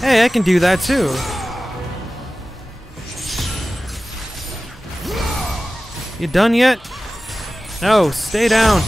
Hey, I can do that too. You done yet? No, stay down.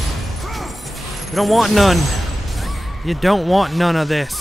You don't want none. You don't want none of this.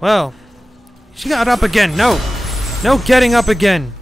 Well, she got up again. No. No getting up again.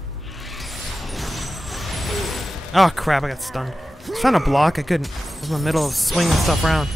Oh crap, I got stunned. I was trying to block, I couldn't. I was in the middle of swinging stuff around.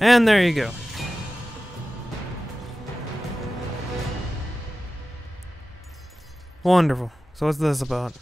And there you go. Wonderful. So what's this about?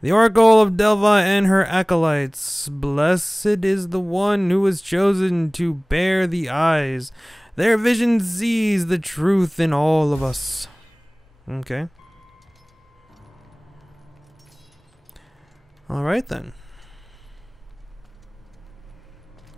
The Oracle of Delphi and her acolytes. Blessed is the one who is chosen to bear the eyes. Their vision sees the truth in all of us. Okay. Alright then.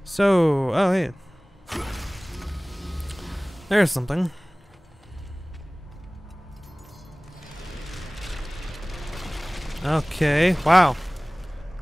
So, oh hey. There's something. Okay, wow.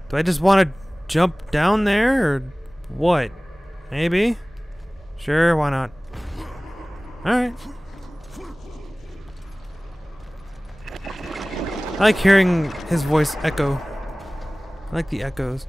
Do I just want to jump down there, or what? Maybe? Sure, why not? Alright. I like hearing his voice echo. I like the echoes.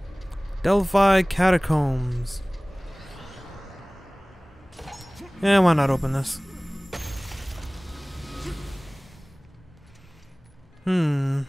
Delphi Catacombs. Yeah, why not open this? Hmm.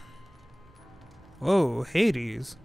Whoa, Hades.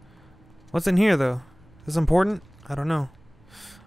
What's in here, though? Is this important? I don't know.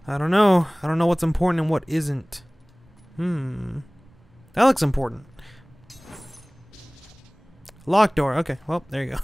I don't know. I don't know what's important and what isn't. Hmm. That looks important. Locked door. Okay, well, there you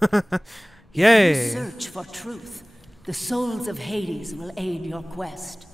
go. Yay! You search for truth. The souls of Hades will aid your quest.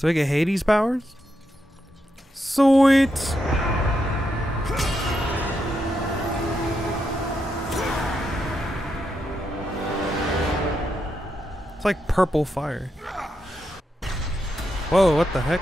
So I get Hades powers? Sweet! It's like purple fire. Whoa, what the heck?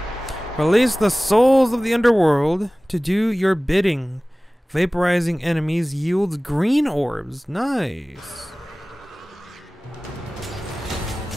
Release the souls of the underworld to do your bidding. Vaporizing enemies yields green orbs. Nice.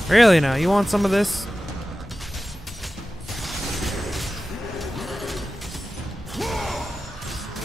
Really now, you want some of this?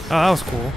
Oh, that was cool.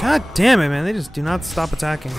God damn it, man. They just do not stop attacking. You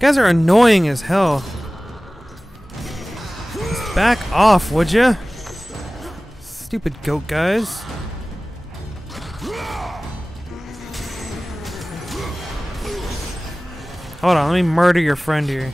guys are annoying as hell. Just back off, would ya? Stupid goat guys. Hold on, let me murder your friend here.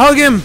Hug him!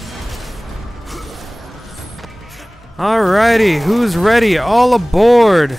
Alrighty, who's ready? All aboard!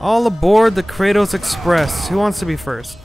All aboard the Kratos Express. Who wants to be first?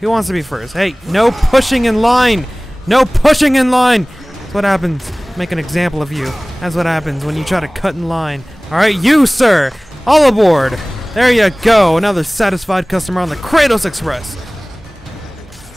Who wants to be first? Hey, no pushing in line! No pushing in line! That's what happens. Make an example of you. That's what happens when you try to cut in line. Alright, you, sir! All aboard! There you go! Another satisfied customer on the Kratos Express!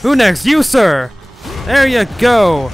Who next? You, sir! There you go!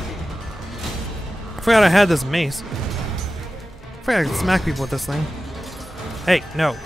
Forgot I had this mace. I forgot I could smack people with this thing. Hey, no.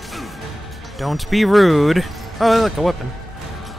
Don't be rude. Oh, look, a weapon.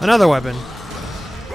Another weapon.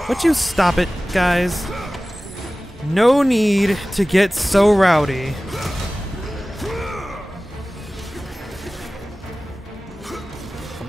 Would you stop it, guys? No need to get so rowdy.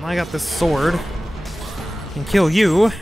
I got this sword. Can kill you.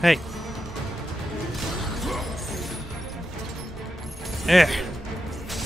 Hey, Eh.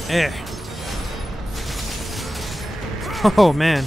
Eh. Oh, man.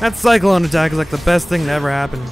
That cyclone attack is like the best thing that ever happened.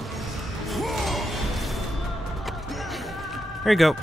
There you go.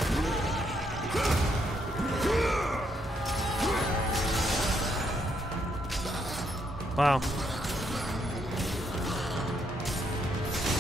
Wow.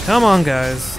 Come on, guys.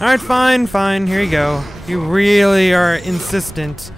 Alright, fine, fine. Here you go. You really are insistent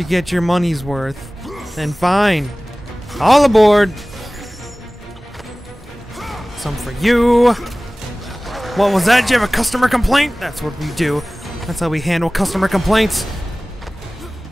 you get your money's worth. Then fine. All aboard. Some for you. What was that? Do you have a customer complaint? That's what we do. That's how we handle customer complaints.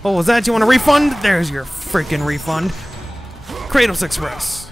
What was that? Do you want a refund? There's your freaking refund. Kratos Express.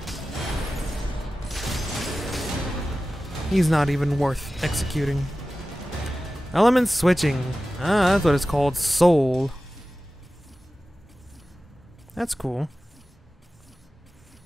He's not even worth executing. Element switching. Ah, that's what it's called. Soul. That's cool.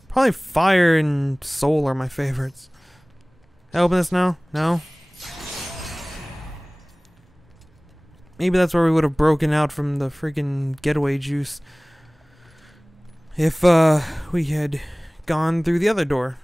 Probably fire and soul are my favorites. I open this now? No? Maybe that's where we would have broken out from the freaking getaway juice. If, uh, we had gone through the other door.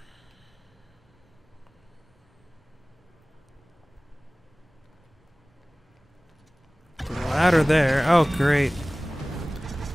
There. Oh, great.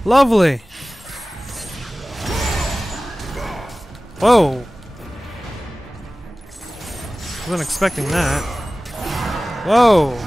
Lovely. Whoa. Wasn't expecting that. Whoa.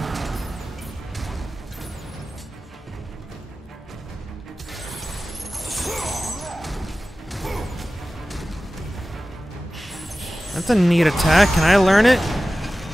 That's a neat attack. Can I learn it?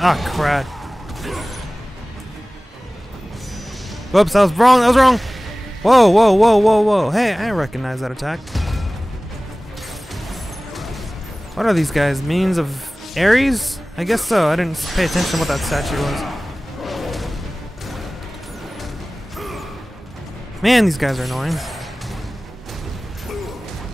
Ah, crap. Whoops, that was wrong. That was wrong. Whoa, whoa, whoa, whoa, whoa. Hey, I recognize that attack. What are these guys? Means of Ares? I guess so. I didn't pay attention to what that statue was. Man, these guys are annoying.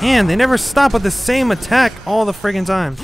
Man, they never stop with the same attack all the friggin' time.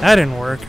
That didn't work.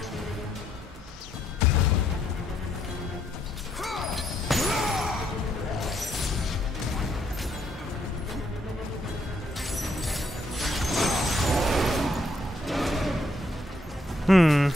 Hmm.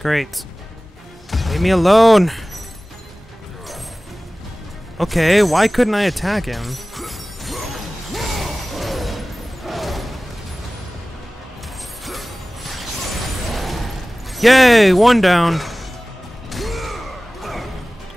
Great. Leave me alone. Okay, why couldn't I attack him? Yay, one down.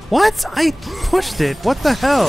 What? I pushed it. What the hell?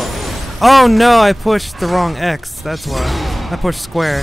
Oh no, I pushed the wrong X. That's why. I pushed square.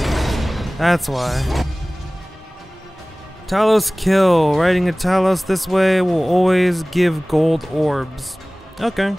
That's why. Talos kill. Riding a Talos this way will always give gold orbs. Okay.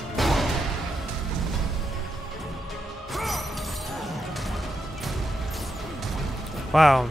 Wow.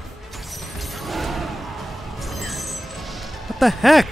What the heck?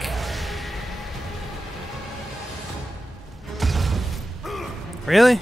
Really?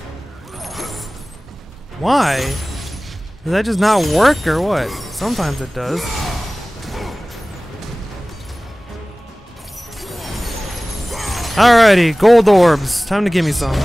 Why? Does that just not work or what? Sometimes it does. Alrighty, gold orbs. Time to give me some.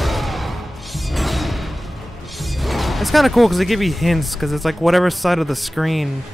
It's kind of cool because they give you hints because it's like whatever side of the screen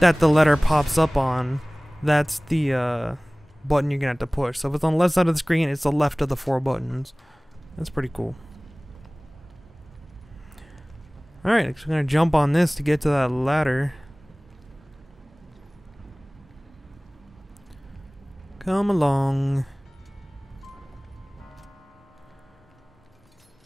that the letter pops up on, that's the uh, button you're to have to push. So if it's on the left side of the screen, it's the left of the four buttons. That's pretty cool. Alright, so I'm to jump on this to get to that ladder. Come along.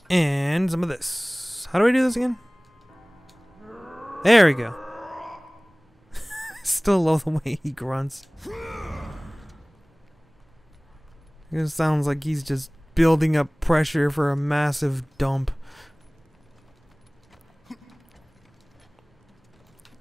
And some of this. How do I do this again? There we go. Still love the way he grunts. It sounds like he's just building up pressure for a massive dump.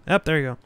Yep, there you go.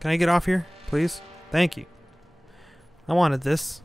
Can I get off here, please? Thank you. I wanted this.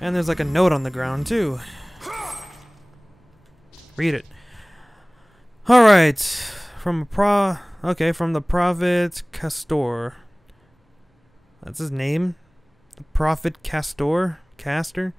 And there's like a note on the ground too. Read it. Alright. From a pro okay, from the Prophet Castor. That's his name? The Prophet Castor? Castor?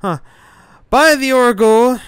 Huh. By the Oracle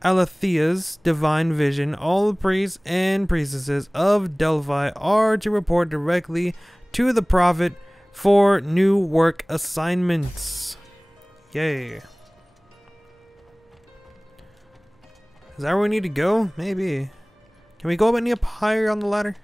Aletheia's divine vision, all the priests and priestesses of Delphi are to report directly to the prophet for new work assignments. Yay. Is that where we need to go? Maybe. Can we go any up higher on the ladder?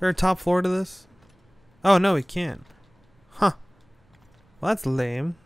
A top floor to this? Oh, no, we can't. Huh. Well, that's lame.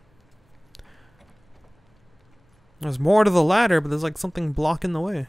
There's more to the ladder, but there's like something blocking the way.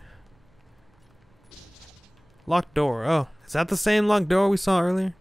Locked door. Oh, is that the same locked door we saw earlier?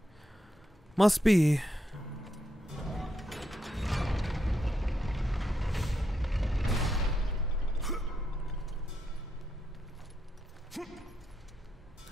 Must be.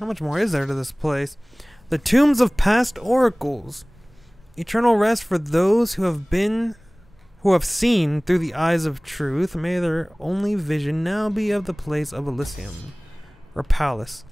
How much more is there to this place? The tombs of past oracles. Eternal rest for those who have been who have seen through the eyes of truth. May their only vision now be of the place of Elysium. Or palace.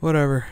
Whatever.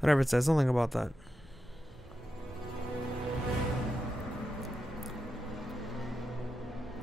Whatever it says, something about that.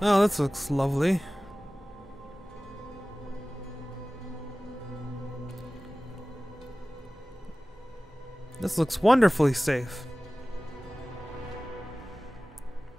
Oh, this looks lovely. This looks wonderfully safe.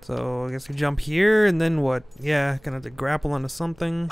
So, I guess we jump here, and then what? Yeah, gonna have to grapple onto something.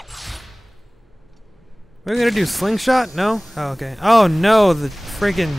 What are we gonna do? Slingshot? No? Oh, okay. Oh no, the freaking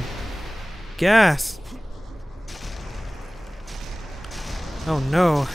gas. Oh no.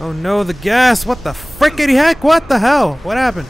Oh no, the gas! What the frickety heck? What the hell? What happened?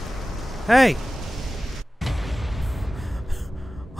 Hey!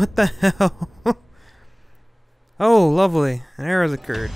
What the hell? oh, lovely. An error has occurred.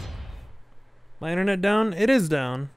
My internet down? It is down.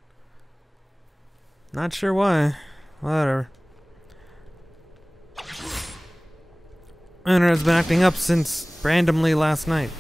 Not sure why. Whatever. Internet's been acting up since randomly last night.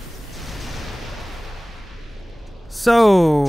So,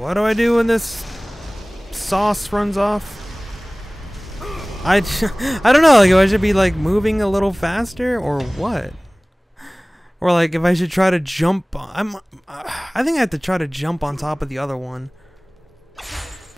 what do I do when this sauce runs off? I, I don't know, like if I should be like moving a little faster or what? Or like if I should try to jump I'm uh, I think I have to try to jump on top of the other one.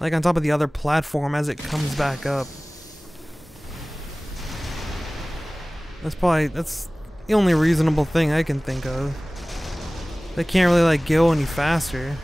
Like on top of the other platform as it comes back up. That's probably that's the only reasonable thing I can think of. They can't really like go any faster.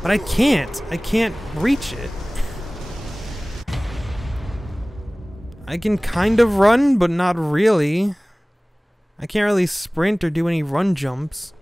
But I can't. I can't reach it. I can kind of run, but not really. I can't really sprint or do any run jumps.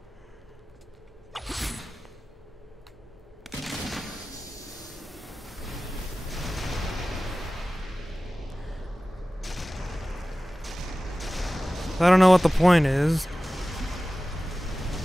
I don't know what the point is.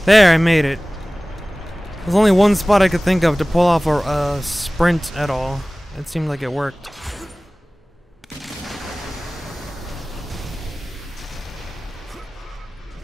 There, I made it. There's only one spot I could think of to pull off a uh, sprint at all. It seemed like it worked.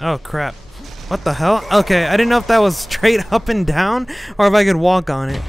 Oh crap. What the hell? Okay, I didn't know if that was straight up and down or if I could walk on it.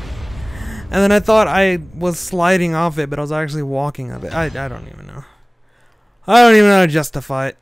And then I thought I was sliding off it, but I was actually walking up it. I, I don't even know. I don't even know how to justify it.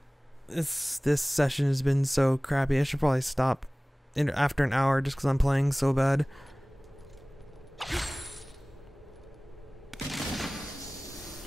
This, this session has been so crappy. I should probably stop in, after an hour just because I'm playing so bad.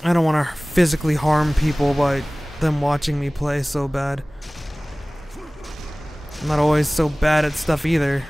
I don't want to physically harm people by them watching me play so bad. I'm not always so bad at stuff either.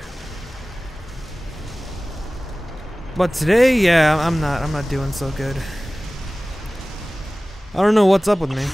But today, yeah, I'm not I'm not doing so good. I don't know what's up with me.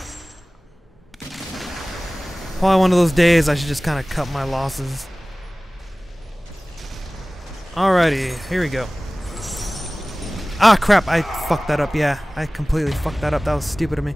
Probably one of those days I should just kind of cut my losses. Alrighty, here we go. Ah, crap, I fucked that up, yeah. I completely fucked that up. That was stupid of me.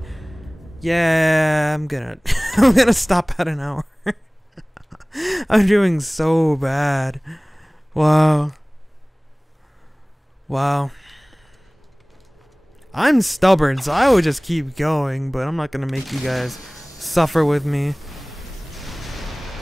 Yeah, I'm gonna... I'm gonna stop at an hour. I'm doing so bad. Wow. Wow. I'm stubborn, so I would just keep going, but I'm not gonna make you guys suffer with me.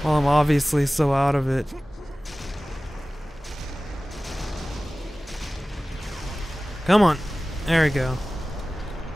Well, I'm obviously so out of it. Come on. There we go.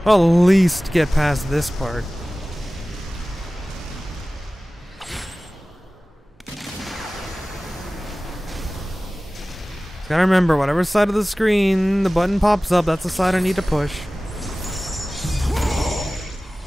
I'll at least get past this part. Gotta remember, whatever side of the screen the button pops up, that's the side I need to push.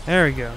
There we go.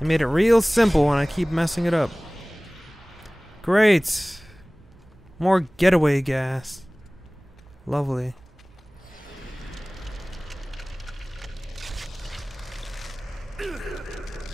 I made it real simple and I keep messing it up. Great. More getaway gas. Lovely.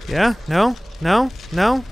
Yeah? No? No? No?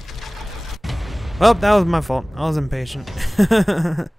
Well, that was my fault. I was impatient.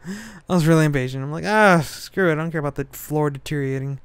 I was really impatient. I'm like, ah, screw it. I don't care about the floor deteriorating.